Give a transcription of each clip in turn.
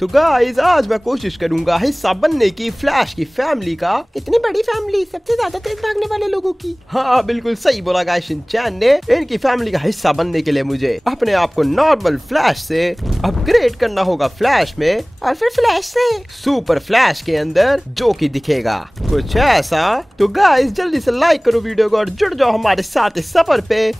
तो गाइस आज मैं कोशिश करूँगा हिस्सा बनने की फ्लैश की फैमिली का। इतनी बड़ी फैमिली सबसे ज़्यादा तेज भागने वाले लोगों की। हाँ बिल्कुल सही बोला गाइस शिनचैन ने। इनकी फैमिली का हिस्सा बनने के लिए मुझे अपने आप को नॉर्मल फ्लैश से अपग्रेड करना होगा फ्लैश में। और फिर फ्लैश से। सुपर फ्लैश के अंदर जो कि दिखेगा। कुछ ऐसा। तो गाइस जल्दी से लाइक करो वीडियो को और जुड़ जाओ हमारे साथ इस सफ़र पे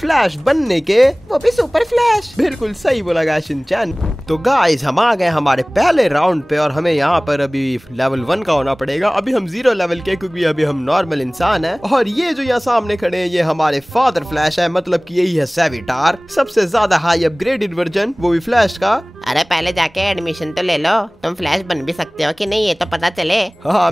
फ्लैश बनने के। वो भी सुपर फ्लैश बिल्कुल सही बोला गाइस शिनचैन तो गाइस हम आ गए हमारे पहले राउंड पे और हमें यहाँ पर अभी लेवल वन का होना पड़ेगा। अभी हम ज़ीरो लेवल के क्योंकि अभी हम नॉर्मल इंसान हैं। और ये जो यहाँ सामने खड़े हैं ये हमारे फादर फ्लैश है मतलब कि यही है सेविटार सबसे ज़्यादा हाई अपग्रेडेड वर्जन वो भी फ्लैश का। अरे पहले जाके एडमिशन तो ले लो। तुम फ्लैश बन भी सकते हो कि नहीं ये तो पता चले। हाँ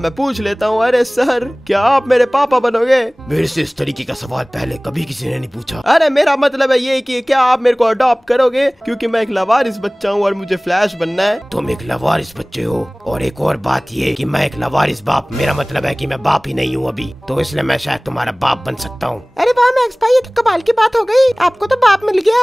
मैं पूछ लेता हूँ। अरे सर क्या आप मेरे पापा बनोगे? मेरे से इस तरीके का सवाल पहले कभी किसी ने नहीं पूछा। अरे मेरा मतलब है ये कि क्या आप मेरे को अडॉप्ट करोगे? क्योंकि मैं एक लवारिस बच्चा हूँ और मुझे फ्लैश बनना है। तुम एक लवारिस बच्चे हो। और एक और बात ये कि मैं एक लवारिस बाप मेरा मतलब है कि मैं बाप ही नहीं हूँ अभी। तो इसलिए मैं शायद तुम्हारा बाप बन सकता हूँ। अरे वाह मैक्स भाई ये तो कमाल की बात हो गई। आपको तो बाप मिल गया।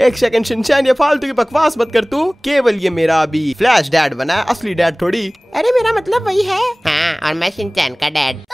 एक सेकंड शिनचैन ये फालतू की बकवास मत कर तू। केवल ये मेरा अभी फ्लैश डैड बना असली डैड थोड़ी। अरे मेरा मतलब वही है। हाँ और मैं शिनचैन का डैड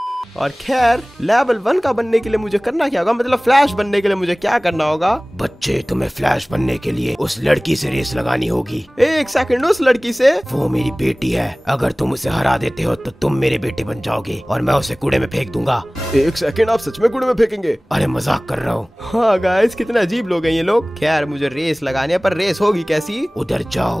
और खैर लेवल वन का बनने के लिए मुझे करना क्या होगा? मतलब फ्लैश बनने के लिए मुझे क्या करना होगा? बच्चे तुम्हें फ्लैश बनने के लिए उस लड़की से रेस लगानी होगी। एक सेकंड उस लड़की से? वो मेरी बेटी है। अगर तुम उसे हरा देते हो तो तुम मेरे बेटे बन जाओगे और मैं उसे कूड़े में फेंक दूँगा। एक सेकंड आप सच में कूड़े में फेंकेंगे? अरे मज़ाक कर रहा हूँ। हाँ गाइस कितने अजीब लोग हैं ये लोग। खैर मुझे रेस लगानी है पर रेस होगी कैसी? उधर जाओ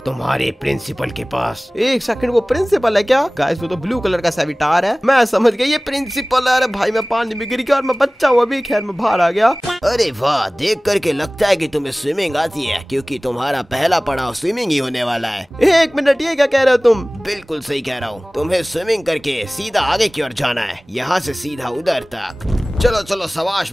तुम्हारे प्रिंसिपल के पास। एक सेकंड वो प्रिंसिपल है क्या? गाइस वो तो ब्लू कलर का सेविटार है। मैं समझ गया ये प्रिंसिपल है अरे भाई मैं पानी में गिर गया और मैं बच्चा हूँ अभी खैर मैं बाहर आ गया। अरे वाह देख करके लगता है कि तुम्हें स्विमिंग आती है क्योंकि तुम्हारा पहला पड़ाव स्विमिंग ही होने वाला है। एक मिनट ये क्या कह रहे हो तुम? बिल्कुल सही कह रहा हूँ तुम्हें स्विमिंग करके सीधा आगे की ओर जाना है यहाँ से सीधा उधर तक। चलो चलो सवाश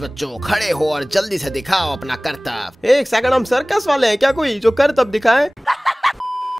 बच्चों खड़े हो और जल्दी से दिखाओ अपना करतब एक सेकंड हम सर्कस वाले हैं क्या कोई जो कर तब दिखाए?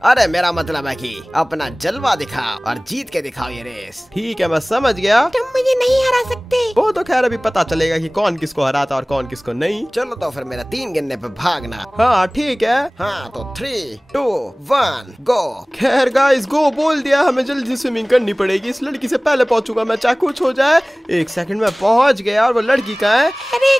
अरे मेरा मतलब है कि अपना जलवा दिखाओ और जीत के दिखाओ ये रेस ठीक है मैं समझ गया। तुम मुझे नहीं हरा सकते। वो तो खैर अभी पता चलेगा कि कौन किसको हराता और कौन किसको नहीं। चलो तो फिर मेरा तीन गिनने पे भागना। हाँ ठीक है। हाँ तो थ्री टू वन गो खैर गाइस गो बोल दिया हमें जल्दी स्विमिंग करनी पड़ेगी। इस लड़की से पहले पहुंचूँगा मैं चाहे कुछ हो जाए। एक सेकंड में पहुँच गया और वो लड़की का है। अरे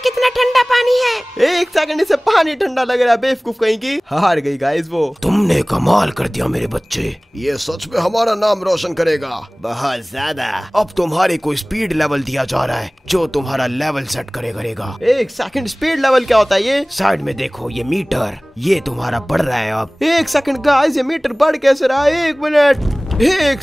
कितना ठंडा पानी है। एक सेकंड इसे पानी ठंडा लग रहा है बेवकूफ़ कहीं की। हार गई गाइस वो। तुमने कमाल कर दिया मेरे बच्चे। ये सच में हमारा नाम रोशन करेगा। बहुत ज़्यादा। अब तुम्हारे को स्पीड लेवल दिया जा रहा है जो तुम्हारा लेवल सेट करे करेगा। एक सेकंड स्पीड लेवल क्या होता है ये? साइड में देखो ये मीटर ये तुम्हारा बढ़ रहा है अब। एक सेकंड गाइस ये मीटर बढ़ कैसे रहा है? एक मिनट एक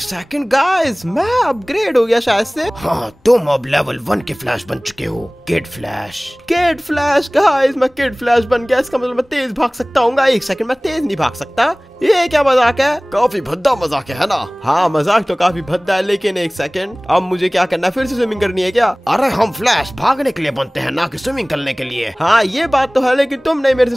सेकंड गाइस मैं अपग्रेड हो गया शायद से। हाँ तुम अब लेवल वन के फ्लैश बन चुके हो kid flash kid flash guys मैं किड फ्लैश बन गया इसका मतलब मैं तेज भाग सकता हूँ एक सेकंड मैं तेज नहीं भाग सकता। ये क्या मज़ाक है? काफ़ी भद्दा मज़ाक है ना? हाँ मज़ाक तो काफ़ी भद्दा है लेकिन एक सेकंड अब मुझे क्या करना है? फिर से स्विमिंग करनी है क्या? अरे हम फ्लैश भागने के लिए बनते हैं ना कि स्विमिंग करने के लिए। हाँ ये बात तो है लेकिन तुमने मेरे से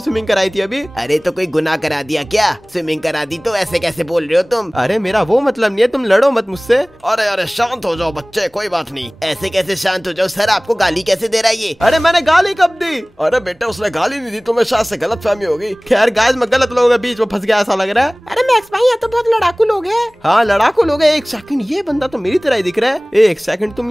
स्विमिंग कराई थी अभी। अरे तो कोई गुना करा दिया क्या? स्विमिंग करा दी तो ऐसे कैसे बोल रहे हो तुम? अरे मेरा वो मतलब नहीं है तुम लड़ो मत मुझसे। अरे अरे शांत हो जाओ बच्चे कोई बात नहीं। ऐसे कैसे शांत हो जाओ? सर आपको गाली कैसे दे रहा है ये? अरे मैंने गाली कब दी? अरे बेटा उसने गाली नहीं दी तुम्हें शायद से गलत फहमी होगी। खैर गाइस मैं गलत लोगों के बीच में फंस गया ऐसा लग रहा है। अरे मैक्स भाई ये तो बहुत लड़ाकू लोग हैं। हाँ लड़ाकू लोग हैं। एक सेकंड ये बंदा तो मेरी तरह ही दिख रहा है। एक सेकंड तुम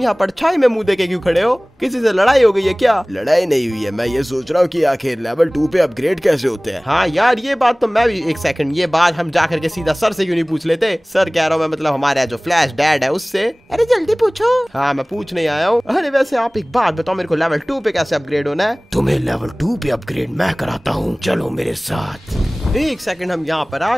यहाँ परछाई में मुँह देके क्यों खड़े हो? किसी से लड़ाई हो गई है क्या? लड़ाई नहीं हुई है मैं ये सोच रहा हूँ कि आखिर लेवल टू पे अपग्रेड कैसे होते हैं। हाँ यार ये बात तो मैं भी एक सेकंड ये बात हम जाकर के सीधा सर से क्यों नहीं पूछ लेते? सर रहा हूँ मैं मतलब हमारा जो फ्लैश डैड है उससे। अरे जल्दी पूछो। हाँ मैं पूछने आया हूँ। अरे वैसे आप एक बात बताओ, मेरे को लेवल टू पे कैसे अपग्रेड होना है? तुम्हें लेवल टू पे अपग्रेड मैं कराता हूँ। चलो मेरे साथ। एक सेकंड हम यहाँ पर आ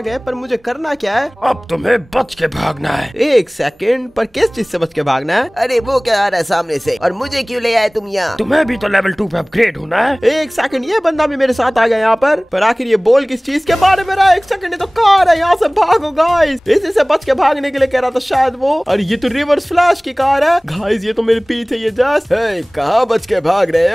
गए पर मुझे करना क्या है? अब तुम्हें बच के भागना है। एक सेकंड पर किस चीज़ से बच के भागना है? अरे वो क्या आ रहा है सामने से? और मुझे क्यों ले आए तुम यहाँ? तुम्हें भी तो लेवल टू पे अपग्रेड होना है। एक सेकंड ये बंदा भी मेरे साथ आ गया यहाँ पर। पर आखिर ये बोल किस चीज़ के बारे में रहा एक सेकंड ये तो कार है यहाँ से भागो गाइस इसी से बच के भागने के लिए कह रहा था शायद वो। और ये तो रिवर्स फ्लैश की कार है। गाइस ये तो मेरे पीछे ये जस्ट कहाँ बच के भाग रहे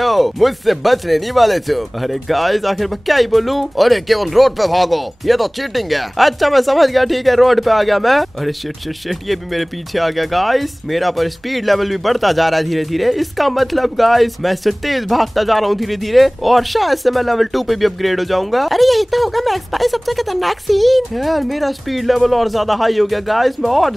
हो? मुझसे बचने नहीं वाले तुम। अरे गाइस आखिर मैं क्या ही बोलूँ? अरे केवल रोड पे भागो। ये तो चीटिंग है। अच्छा मैं समझ गया ठीक है रोड पे आ गया मैं। अरे शिट शिट शिट ये भी मेरे पीछे आ गया गाइस मेरा पर स्पीड लेवल भी बढ़ता जा रहा है धीरे धीरे इसका मतलब गाइस मैं इससे तेज भागता जा रहा हूँ धीरे धीरे और शायद से मैं लेवल टू पे भी अपग्रेड हो जाऊँगा। अरे यही तो होगा मैक्स भाई सबसे खतरनाक सीन यार मेरा स्पीड लेवल और ज़्यादा हाई हो गया गाइस मैं और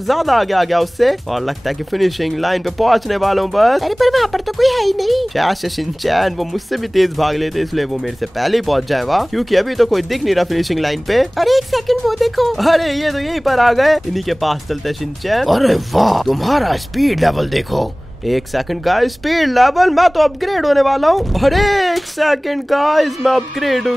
ज़्यादा आगे आ गया उससे। और लगता है की फिनिशिंग लाइन पे पहुँचने वाला हूँ बस। अरे पर वहाँ पर तो कोई है ही नहीं। शिनचैन वो मुझसे भी तेज भाग लेते इसलिए वो मेरे से पहले ही पहुँच जाए वहाँ। क्योंकि अभी तो कोई दिख नहीं रहा फिनिशिंग लाइन पे। अरे एक सेकंड वो देखो। अरे ये तो यहीं पर आ गए। इन्हीं के पास चलते शिनचैन। अरे वाह तुम्हारा स्पीड लेवल देखो। एक सेकंड गाइस स्पीड लेवल मैं तो अपग्रेड होने वाला हूँ। अरे एक सेकंड गाइस मैं अपग्रेड हो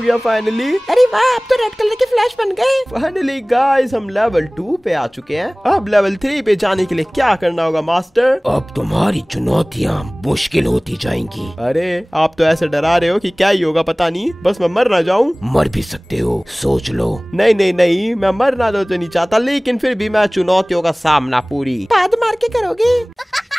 गया फाइनली अरे वाह आप तो रेड कलर के फ्लैश बन गए। फाइनली गाइस हम लेवल टू पे आ चुके हैं। अब लेवल थ्री पे जाने के लिए क्या करना होगा मास्टर अब तुम्हारी चुनौतियाँ मुश्किल होती जाएँगी। अरे आप तो ऐसे डरा रहे हो कि क्या ही होगा पता नहीं। बस मैं मर ना जाऊँ। मर भी सकते हो सोच लो। नहीं नहीं नहीं मैं मरना तो, तो नहीं चाहता लेकिन फिर भी मैं चुनौतियों का सामना पूरी। पाद मार के करोगे?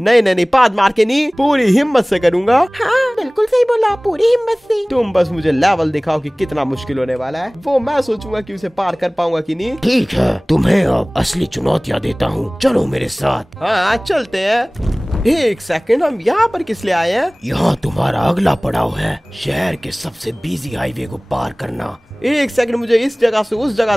नहीं नहीं नहीं पाद मार के नहीं पूरी हिम्मत से करूँगा। हाँ बिल्कुल सही बोला पूरी हिम्मत से। तुम बस मुझे लेवल दिखाओ कि कितना मुश्किल होने वाला है। वो मैं सोचूँगा कि उसे पार कर पाऊँगा कि नहीं। ठीक है तुम्हें अब असली चुनौतियाँ देता हूँ। चलो मेरे साथ। हाँ चलते हैं। एक सेकंड हम यहाँ पर किस लिए आए हैं? यहाँ तुम्हारा अगला पड़ाव है शहर के सबसे बिज़ी हाईवे को पार करना। एक सेकंड मुझे इस जगह से उस जगह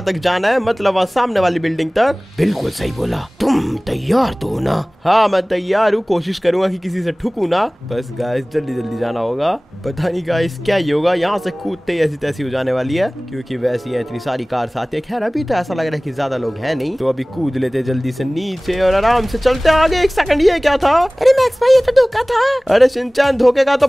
तक जाना है मतलब वहाँ सामने वाली बिल्डिंग तक। बिल्कुल सही बोला। तुम तैयार तो हो ना? हाँ मैं तैयार हूँ। कोशिश करूँगा कि किसी से ठुकू ना। बस गाइस जल्दी जल्दी जाना होगा। पता नहीं गाइस क्या ही होगा? यहाँ से कूदते ही ऐसी तैसी हो जाने वाली है क्योंकि वैसी है इतनी सारी कार आती है। खैर अभी तो ऐसा लग रहा है की ज़्यादा लोग है नहीं। तो अभी कूद लेते जल्दी से नीचे और आराम से चलते आगे। एक सेकंड ये क्या था? अरे मैक्स भाई ये तो धोखा था। अरे सिंचान धोखे का तो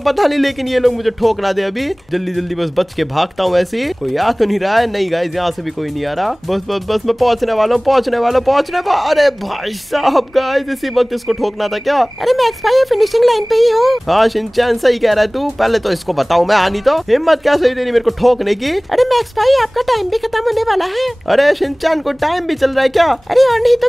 पता नहीं लेकिन ये लोग मुझे ठोक ना दे अभी। जल्दी जल्दी बस बच के भागता हूँ ऐसे कोई आ तो नहीं रहा है। नहीं गाइस यहाँ से भी कोई नहीं आ रहा। बस बस बस मैं पहुँचने वाला हूँ पहुँचने वाला पहुँचने वाला अरे भाई साहब गाइस इसी वक्त इसको ठोकना था क्या? अरे मैक्स भाई फिनिशिंग लाइन पे ही हो। हाँ शिनचैन सही कह रहा है तू। पहले तो इसको बताऊ मैं आनी तो। हिम्मत क्या सही तेरी मेरे को ठोकने की? अरे मैक्स भाई आपका टाइम भी खत्म होने वाला है। अरे शिनचैन को टाइम भी चल रहा है क्या? अरे और नहीं तो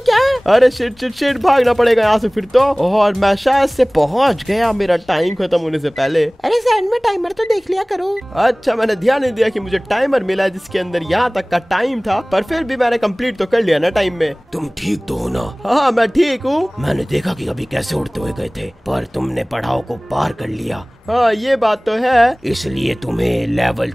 क्या? अरे शिट शिट शिट भागना पड़ेगा यहाँ से फिर तो। और मैं शायद से पहुँच गया मेरा टाइम खत्म होने से पहले। अरे साइड में टाइमर तो देख लिया करो। अच्छा मैंने ध्यान नहीं दिया कि मुझे टाइमर मिला जिसके अंदर यहाँ तक का टाइम था पर फिर भी मैंने कंप्लीट तो कर लिया ना टाइम में। तुम ठीक तो हो ना? हाँ मैं ठीक हूँ। मैंने देखा कि अभी कैसे उड़ते हुए गए थे पर तुमने पढ़ाओ को पार कर लिया। हाँ ये बात तो है। इसलिए तुम्हें लेवल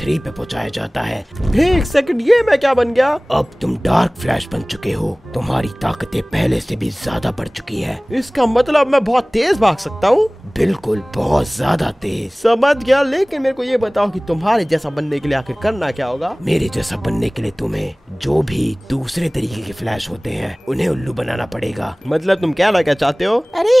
थ्री पे पहुँचाया जाता है। एक सेकंड ये मैं क्या बन गया? अब तुम डार्क फ्लैश बन चुके हो। तुम्हारी ताकतें पहले से भी ज़्यादा बढ़ चुकी है। इसका मतलब मैं बहुत तेज भाग सकता हूँ? बिल्कुल बहुत ज़्यादा तेज। समझ गया लेकिन मेरे को ये बताओ कि तुम्हारे जैसा बनने के लिए आखिर करना क्या होगा? मेरे जैसा बनने के लिए तुम्हें जो भी दूसरे तरीके के फ्लैश होते हैं उन्हें उल्लू बनाना पड़ेगा। मतलब तुम क्या चाहते हो? अरे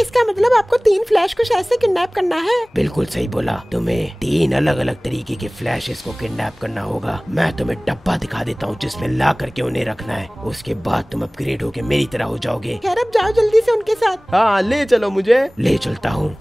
इसका मतलब आपको तीन फ्लैश को शायद से किडनैप करना है। बिल्कुल सही बोला। तुम्हें तीन अलग अलग तरीके के फ्लैशेस को किडनैप करना होगा। मैं तुम्हें डब्बा दिखा देता हूँ जिसमें ला करके उन्हें रखना है। उसके बाद तुम अपग्रेड होके मेरी तरह हो जाओगे। खैर अब जाओ जल्दी से उनके साथ। हाँ ले चलो मुझे। ले चलता हूँ।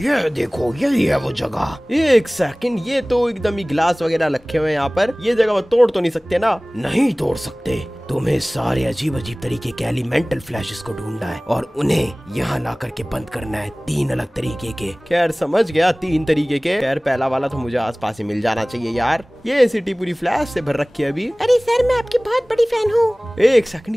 ये देखो यही है वो जगह। एक सेकंड ये तो एकदम ही ग्लास वगैरह रखे हुए हैं यहाँ पर। ये जगह वो तोड़ तो नहीं सकते ना? नहीं तोड़ सकते। तुम्हें सारे अजीब अजीब तरीके के एलिमेंटल फ्लैशेस को ढूंढना है और उन्हें यहाँ ला करके बंद करना है तीन अलग तरीके के। खैर समझ गया तीन तरीके के। खैर पहला वाला तो मुझे आसपास ही मिल जाना चाहिए यार। ये सिटी पूरी फ्लैश से भर रखी है अभी। अरे सर मैं आपकी बहुत बड़ी फ़ैन हूँ। एक सेकंड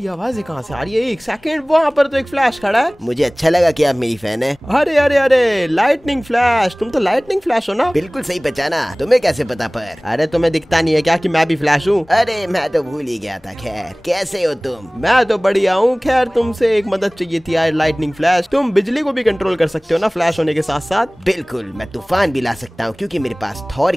ये आवाज़ कहाँ से आ रही है? एक सेकंड वहाँ पर तो एक फ्लैश खड़ा है। मुझे अच्छा लगा की आप मेरी फ़ैन है। अरे अरे अरे लाइटनिंग फ्लैश तुम तो लाइटनिंग फ्लैश हो ना? बिल्कुल सही पहचाना। तुम्हें कैसे पता पर? अरे तुम्हें दिखता नहीं है क्या की मैं भी फ्लैश हूँ? अरे मैं तो भूल ही गया था खैर। कैसे हो तुम? मैं तो बढ़िया हूँ। खैर तुमसे एक मदद चाहिए थी यार लाइटनिंग फ्लैश तुम बिजली को भी कंट्रोल कर सकते हो ना फ्लैश होने के साथ साथ बिल्कुल मैं तूफ़ान भी ला सकता हूँ क्यूँकी मेरे पास थौर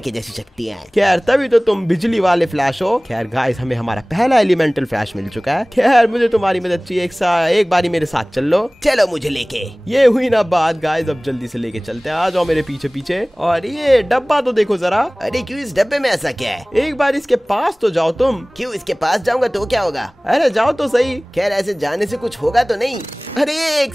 की जैसी शक्तियाँ हैं। खैर तभी तो तुम बिजली वाले फ्लैश हो। खैर गाइस हमें हमारा पहला एलिमेंटल फ्लैश मिल चुका है। खैर मुझे तुम्हारी मदद चाहिए। एक एक बारी मेरे साथ चल। लो चलो मुझे लेके। ये हुई ना बात गाइस अब जल्दी से लेके चलते हैं। आ जाओ मेरे पीछे पीछे और ये डब्बा तो देखो जरा। अरे क्यों इस डब्बे में ऐसा क्या है? एक बार इसके पास तो जाओ तुम। क्यों इसके पास जाऊँगा तो क्या होगा? होगा। अरे जाओ तो सही। खैर ऐसे जाने से कुछ होगा तो नहीं। अरे एक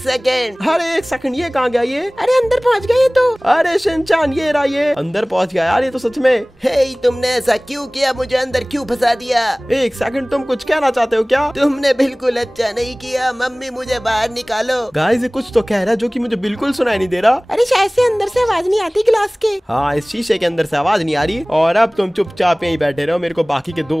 सेकेंड अरे एक सेकंड ये कहाँ गया ये? अरे अंदर पहुँच गए ये तो। अरे शिनचान ये रहा ये। अंदर पहुँच गया यार ये तो सच में। हे तुमने ऐसा क्यों किया? मुझे अंदर क्यों फंसा दिया? एक सेकंड तुम कुछ कहना चाहते हो क्या? तुमने बिल्कुल अच्छा नहीं किया। मम्मी मुझे बाहर निकालो। गाइस ये कुछ तो कह रहा है जो की मुझे बिल्कुल सुनाई नहीं दे रहा। अरे शायद से अंदर से आवाज़ नहीं आती गिलास के। हाँ इस शीशे के अंदर से आवाज़ नहीं आ रही। और अब तुम चुपचाप यहीं बैठे रहो। मेरे को बाकी के दो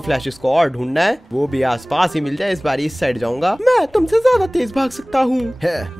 फ्लैश को और ढूंढना है। वो भी आसपास ही मिल जाए इस बार इस साइड जाऊँगा। मैं तुमसे ज़्यादा तेज भाग सकता हूँ।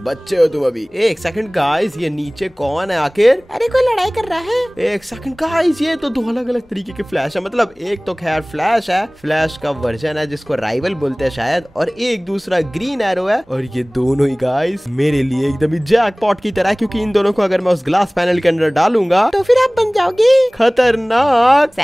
बच्चे हो तुम अभी। एक सेकंड गाइस ये नीचे कौन है आखिर? अरे कोई लड़ाई कर रहा है? एक सेकंड गाइस ये तो दो अलग अलग तरीके के फ्लैश है। मतलब एक तो खैर फ्लैश है फ्लैश का वर्जन है जिसको राइवल बोलते हैं शायद और एक दूसरा ग्रीन एरो है। और ये दोनों ही गाइस मेरे लिए एकदम ही जैकपॉट की तरह क्योंकि इन दोनों को अगर मैं उस ग्लास पैनल के अंदर डालूँगा तो फिर आप बन जाओगे। खतरनाक।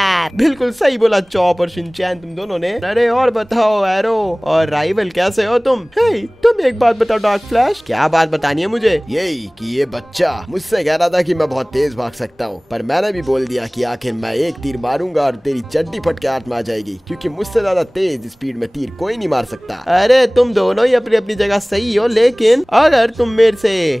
बिल्कुल सही बोला चौप और शिनचैन तुम दोनों ने। अरे और बताओ एरो और राइवल कैसे हो तुम? हे तुम एक बात बताओ डार्क फ्लैश क्या बात बतानी है मुझे? यही कि ये बच्चा मुझसे कह रहा था कि मैं बहुत तेज भाग सकता हूँ पर मैंने भी बोल दिया कि आखिर मैं एक तीर मारूँगा और तेरी चड्डी फट के हाथ में आ जाएगी क्योंकि मुझसे ज़्यादा तेज स्पीड में तीर कोई नहीं मार सकता। अरे तुम दोनों ही अपनी अपनी जगह सही हो लेकिन अगर तुम मेरे से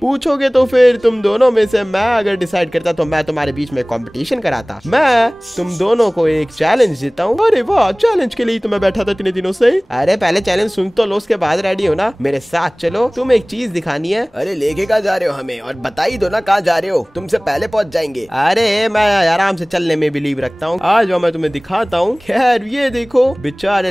पूछोगे तो फिर तुम दोनों में से मैं अगर डिसाइड करता तो मैं तुम्हारे बीच में कॉम्पिटिशन कराता। मैं तुम दोनों को एक चैलेंज देता हूँ। अरे वाह चैलेंज के लिए तो मैं बैठा था इतने दिनों से? अरे पहले चैलेंज सुन तो लो उसके बाद रेडी हो ना। मेरे साथ चलो। तुम एक चीज़ दिखानी है। अरे लेके कहा जा रहे हो हमें? और बता ही दो ना कहा जा रहे हो। तुमसे पहले पहुँच जाएँगे। अरे मैं आराम से चलने में बिलीव रखता हूँ। आज मैं तुम्हें दिखाता हूँ। खैर ये देखो। बेचारे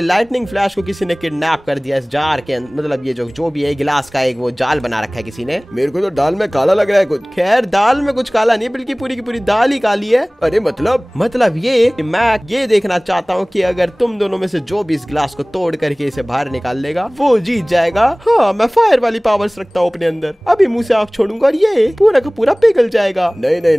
लाइटनिंग फ्लैश को किसी ने किडनैप कर दिया इस जार के मतलब ये जो जो भी है गिलास का एक वो जाल बना रखा है किसी ने। मेरे को तो दाल में काला लग रहा है कुछ। खैर दाल में कुछ काला नहीं बल्कि पूरी की पूरी दाल ही काली है। अरे मतलब? मतलब ये कि मैं ये देखना चाहता हूँ कि अगर तुम दोनों में से जो भी इस गिलास को तोड़ करके इसे बाहर निकाल लेगा वो जीत जाएगा। हाँ मैं फायर वाली पावर्स रखता हूँ अपने अंदर। अभी मुँह से आग छोड़ूँगा और ये पूरा का पूरा पिघल जाएगा। नहीं नहीं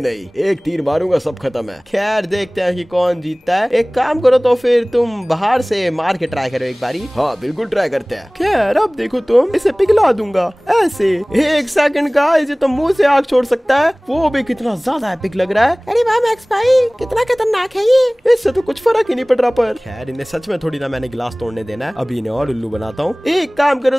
नहीं। एक तीर मारूँगा सब खत्म है। खैर देखते हैं कि कौन जीतता है। एक काम करो तो फिर तुम बाहर से मार के ट्राई करो एक बारी। हाँ बिल्कुल ट्राई करते हैं। खैर अब देखो तुम इसे पिघला दूँगा। ऐसे एक सेकंड का इसे तो मुँह से आग छोड़ सकता है। वो भी कितना ज़्यादा एपिक लग रहा है। अरे वाह मैक्स भाई कितना खतरनाक है ये। इससे तो कुछ फ़र्क ही नहीं पड़ रहा पर। खैर इन्हें सच में थोड़ी ना मैंने गिलास तोड़ने देना। है अभी इन्हें और उल्लू बनाता हूँ। एक काम करो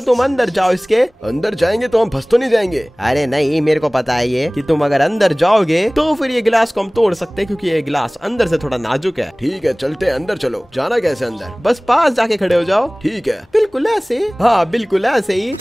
तुम अंदर जाओ इसके। अंदर जाएँगे तो हम फंस तो नहीं जाएँगे। अरे नहीं मेरे को पता है ये कि तुम अगर अंदर जाओगे तो फिर ये गिलास को हम तोड़ सकते हैं क्यूँकी ये गिलास अंदर से थोड़ा नाजुक है। ठीक है चलते अंदर चलो। जाना कैसे अंदर? बस पास जाके खड़े हो जाओ। ठीक है। बिल्कुल ऐसे हाँ बिल्कुल ऐसे ही।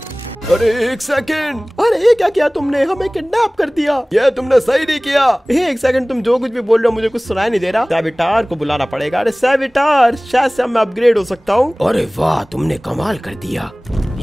अरे एक सेकंड। अरे ये क्या किया तुमने? हमें किडनैप कर दिया। ये तुमने सही नहीं किया। एक सेकंड, तुम जो कुछ भी बोल रहे हो, मुझे कुछ सुनाई नहीं दे रहा। सेविटार को बुलाना पड़ेगा। अरे सेविटार शायद से मैं अपग्रेड हो सकता हूँ। अरे वाह, तुमने कमाल कर दिया।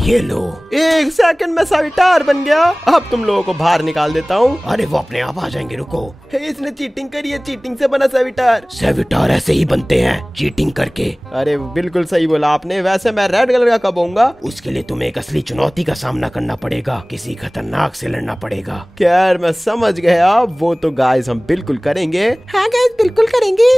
ये लो। एक सेकंड में सैविटार बन गया। अब तुम लोगों को बाहर निकाल देता हूँ। अरे वो अपने आप आ जाएँगे रुको। इसने चीटिंग करी है चीटिंग से बना सैविटार सेविटार ऐसे ही बनते हैं चीटिंग करके। अरे बिल्कुल सही बोला आपने। वैसे मैं रेड कलर का कब होऊँगा? उसके लिए तुम्हें एक असली चुनौती का सामना करना पड़ेगा। किसी खतरनाक से लड़ना पड़ेगा। खैर मैं समझ गया। वो तो गाइस हम बिल्कुल करेंगे। हाँ गाइस बिल्कुल करेंगे।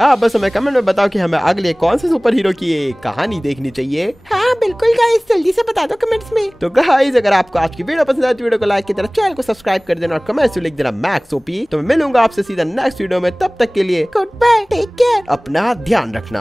आप बस हमें कमेंट में बताओ कि हमें अगले कौन से सुपर हीरो की कहानी देखनी चाहिए। हाँ बिल्कुल गाइस जल्दी से बता दो कमेंट्स में। तो गाइस अगर आपको आज की वीडियो पसंद आए तो वीडियो को लाइक की तरह चैनल को सब्सक्राइब कर देना और कमेंट्स लिख देना मैक्स ओपी तो मैं मिलूँगा आपसे सीधा नेक्स्ट वीडियो में, तब तक के लिए गुड बाय टेक केयर अपना ध्यान रखना।